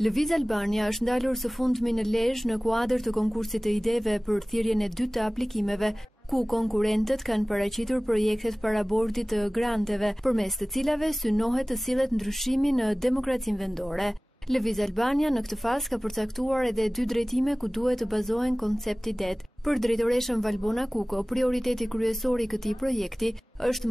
Lëviz Albania është ndalur së fundmi në Lezhë në kuadër të konkursit të ideve për thirrjen e dytë të aplikimeve, ku konkurrentët kanë paraqitur projektet para bordit të granteve, përmes të cilave synohet të sillet ndryshimi në demokracinë vendore. Lëviz Albania në këtë fazë ka përcaktuar edhe dy drejtime ku duhet të bazohen koncept-idetë. Për drejtoreshën Valbona Kuko, prioriteti kryesor i këtij projekti Është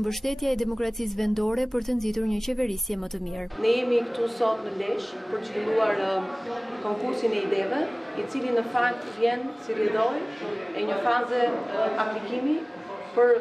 mbështetja e demokracisë vendore për të nxitur një qeverisje më të mirë. Ne jemi këtu sot në Lezhë për të zhvilluar konkursin e ideve, i cili në fakt vjen si rrjedhojë e një faze aplikimi për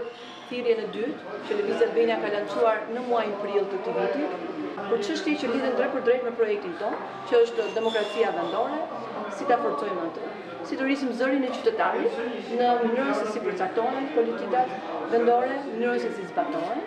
thirrjen e dytë, që Lëviz Albania ka lançuar në muajin prill të këtij viti, për çështje që lidhen drejtpërdrejt me projektin tonë, që është demokracia vendore, si ta forcojmë atë. Si të rrisim zërin e qytetarit në mënyrën se si përcaktohen politikat vendore, në mënyrën se si zbatohen,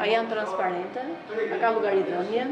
a janë transparente, a ka llogaridhënie.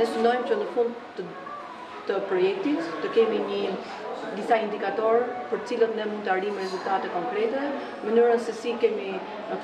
Ne synojmë që në fund të, të projektit të kemi një disa indikatorë për të cilët ne mund të arrijmë rezultate konkrete, mënyrën se si kemi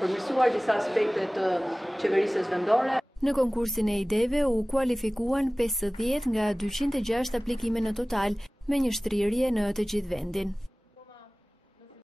përmirësuar disa aspekte të qeverisjes vendore. Në konkursin e ideve u kualifikuan pesëdhjetë nga dyqind e gjashtë aplikime në total, me një shtrirje në të gjithë vendin.